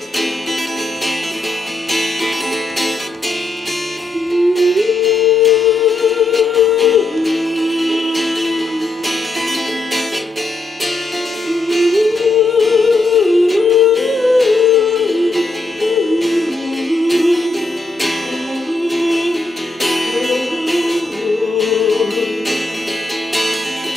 Thank you.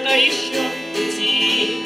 лето еще идти.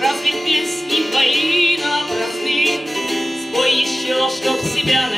Разве песни твои напрасны? Спой еще, чтоб себя найти.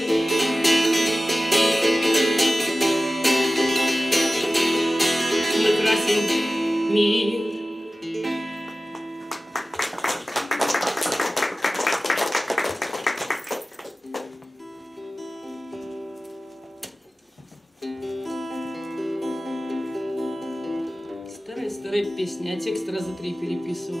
рэп-песня, а текст раза три переписывал.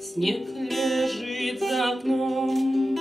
Снег лежит за окном,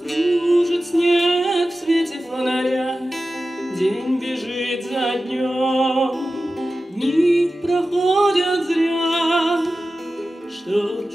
кружит снег в свете фонаря, День бежит за днем, дни проходят зря. Что ж,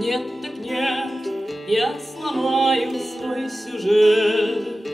нет так нет, я сломаю свой сюжет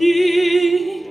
и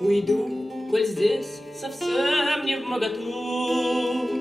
уйду коль здесь совсем не в моготу.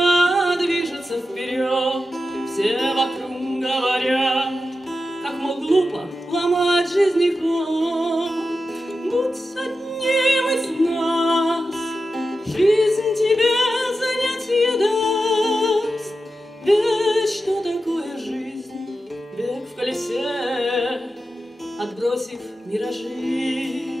Отбросив миражи.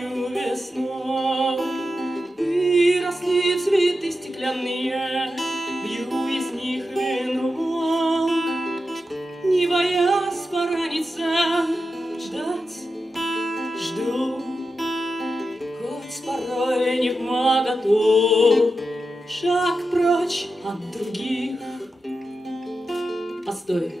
Постой,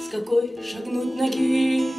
с какой шагнуть ноги?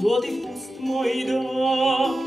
Вот и пуст мой дом,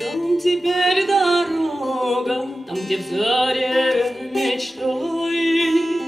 дом теперь дорога, Там, где в заре мечтой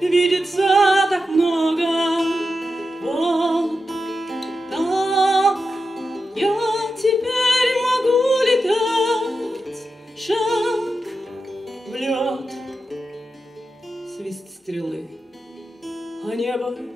Видится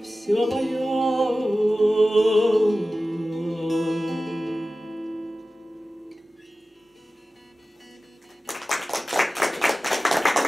все поет.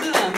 Да,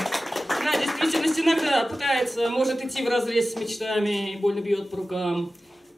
да, действительность иногда пытается, может идти в разрез с мечтами и больно бьет по рукам.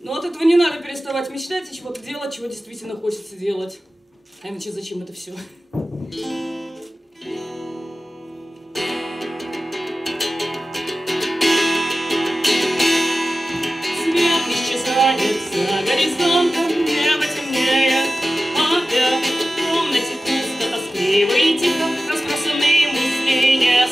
Но от этого не надо переставать мечтать и чего-то делать, чего действительно хочется делать. А иначе зачем это все?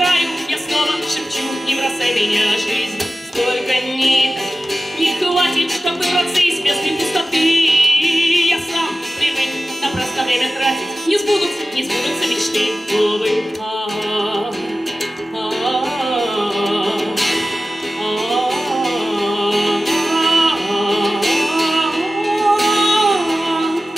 Играю Я снова шепчу, не бросай меня, жизнь Столько ниток не хватит, чтоб выбраться из бездны пустоты. Я сам привык напрасно время тратить. Не сбудутся, не сбудутся мечты, увы А-а-а.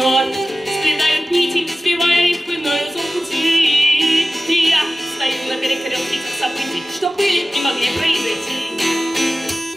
Вновь сплетают нити Сбивая их в узор пути И я стою на перекрестке тех событий Что были и могли произойти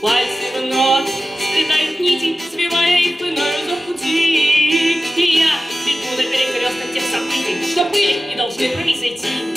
Пальцы вновь сплетают нити, свивая их в узор пути. И я бегу на перекресток тех событий, что были и должны произойти.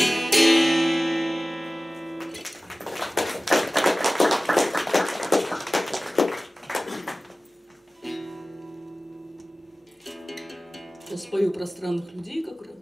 Странных людей, как раз.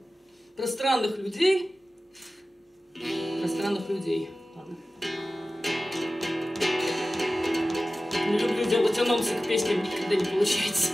Про странных людей. Про странных людей. Ладно. Не люблю делать анонсы к песням, никогда не получается.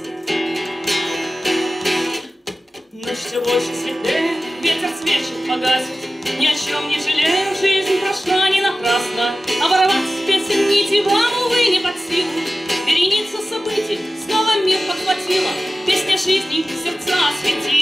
Ночь все больше светлее, ветер свечет погасит. Ни о чем не жалею, жизнь прошла не напрасно. А воровать с песен нити вам, увы, не под силу. Вереница событий снова мир подхватила. Песня жизни сердца осветила.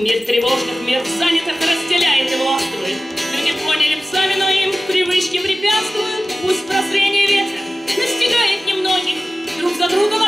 Мир тревожных, мир занятых разделяет и властвует. Люди поняли псами, но им привычки препятствуют. Пусть прозрение ветер настигает немногих. Друг за другом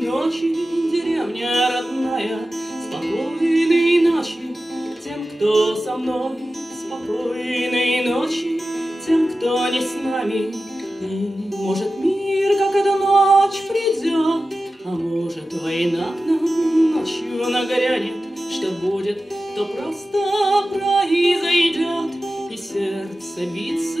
Что будет, то просто произойдет, И сердце биться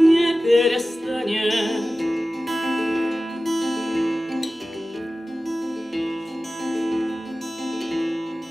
не перестанет.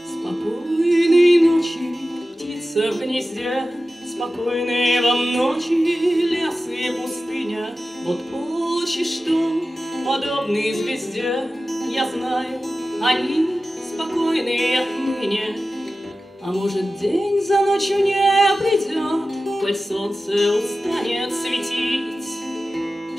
Спокойной ночи, птица в гнезде, Спокойные вам ночи, лес и пустыня. Вот очи, что подобны звезде, Я знаю, они спокойные отныне. А может, день за ночью не придет, Коль солнце устанет светить.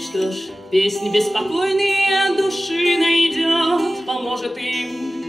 Что ж, песнь беспокойные души найдет, Поможет им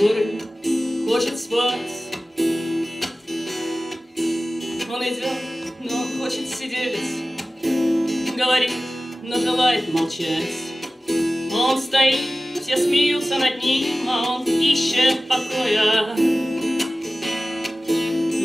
который хочет спать. Он идет, но хочет сидеть, говорит, но желает молчать. Он стоит, все смеются над ним, а он ищет покоя.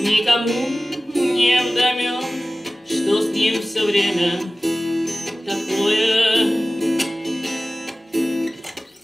Никому не вдомет, что с ним все время такое.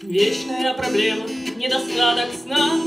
Вечная проблема, недостаток сна,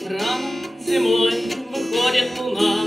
Рано зимой выходит луна,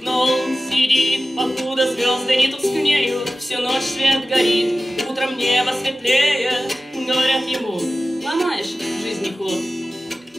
Но он сидит, покуда звезды не тускнеют, Всю ночь свет горит, утром небо светлее, Говорят ему, ломаешь жизни ход.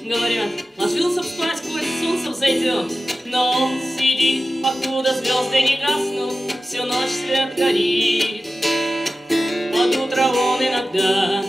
Говорят, ложился б спать, коль солнце взойдет, Но он сидит, покуда звезды не гаснут, Всю ночь свет горит. Под утро он иногда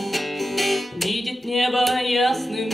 небо ясным.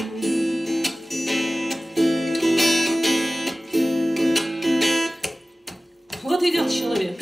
Вот идет человек,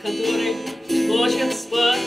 который хочет спать.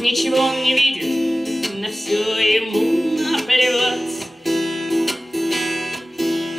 Ничего он не видит, на все ему наплевать.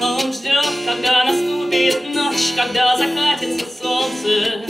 Он ждет, когда наступит ночь, когда закатится солнце.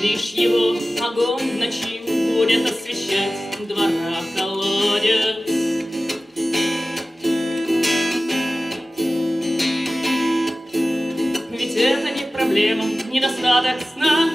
Лишь его огонь в ночи будет освещать двора колодец. Ведь это не проблема, недостаток сна.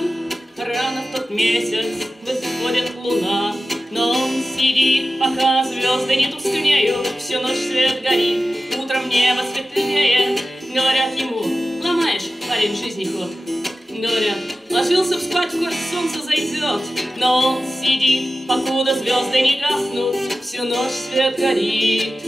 Рано в тот месяц восходит луна, Но он сидит, пока звезды не тускнеют, Всю ночь свет горит, утром небо светлее. Говорят ему, ломаешь, парень, жизни ход. Говорят, ложился спать, хоть солнце зайдет, Но он сидит, покуда звезды не гаснут, Всю ночь свет горит.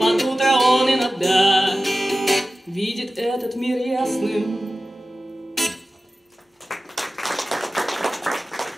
Под утро он иногда видит этот мир ясным.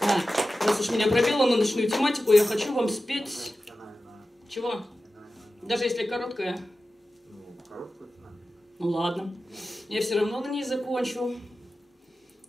А, раз уж меня пробило на ночную тематику, я хочу вам спеть... Чего? Даже если короткая. Ну, короткую надо. Ну ладно. Я все равно на ней закончу.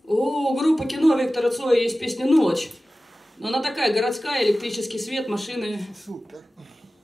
У группы кино Виктора Цоя есть песня «Ночь». Но она такая городская, электрический свет, машины. Супер.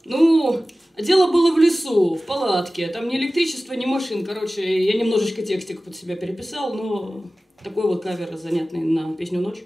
Ну, дело было в лесу, в палатке. Там ни электричества, ни машин. Короче, я немножечко текстик под себя переписал, но такой вот кавер занятный на песню «Ночь».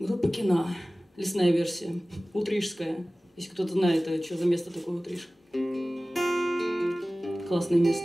Группа кино. Лесная версия. Утрижская. Если кто-то знает, это что за место такое Утриж. Классное место.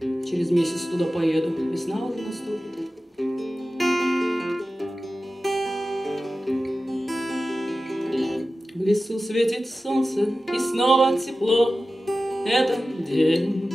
Через месяц туда поеду. Весна уже наступит. Лесу светит солнце и снова тепло. Это день.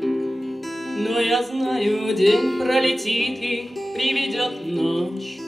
Но я знаю, день пролетит и приведет ночь.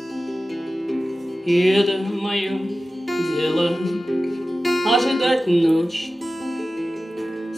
И это мое дело ожидать ночь.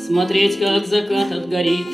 Смотреть, как закат отгорит,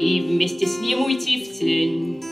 и вместе с ним уйти в тень.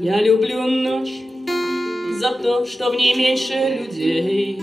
Я люблю ночь за то, что в ней меньше людей.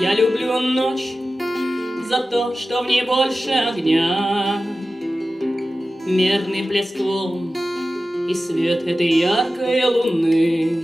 Я люблю ночь за то, что в ней больше огня. Мерный плеск волн и свет этой яркой луны.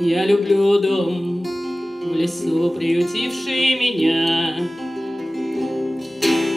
Я люблю дом в лесу, приютивший меня.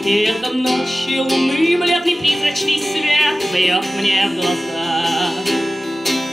И эта ночь и луны бледный призрачный свет бьет мне в глаза.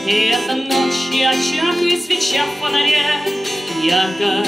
И эта ночь и очаг, и свеча в фонаре ярко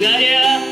горят.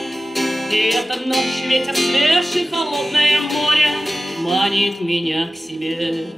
И эта ночь ветер свежий, холодное море манит меня к себе.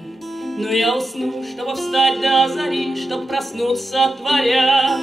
Но я усну, чтобы встать до зари, чтоб проснуться от творя.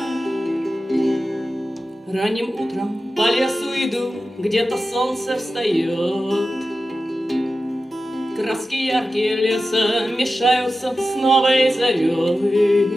Ранним утром по лесу иду, где-то солнце встает. Краски яркие леса мешаются с новой зарей.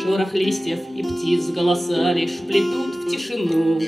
Шорох листьев и птиц голоса лишь плетут в тишину.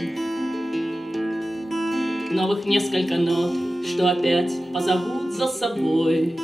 Новых несколько нот, что опять позовут за собой.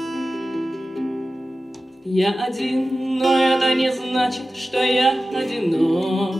Я один, но это не значит, что я одинок.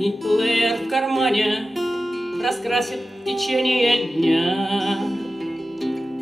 И плеер в кармане раскрасит течение дня.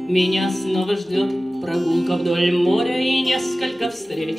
Меня снова ждет прогулка вдоль моря и несколько встреч.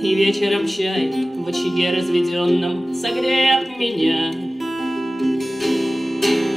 И вечером чай в очаге разведенном согреет меня.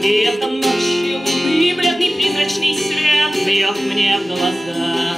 И эта ночь и луны бледный призрачный свет бьет мне в глаза.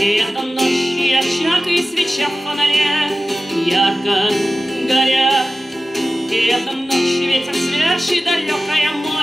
И эта ночь и очаг и свеча в фонаре ярко горят. И эта ночь ветер свежий, далекое море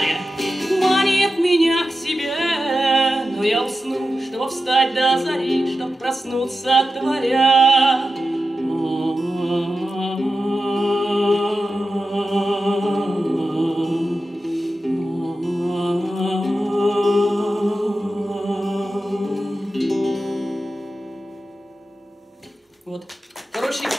меня к себе. Но я усну, чтобы встать до зари, чтоб проснуться творя.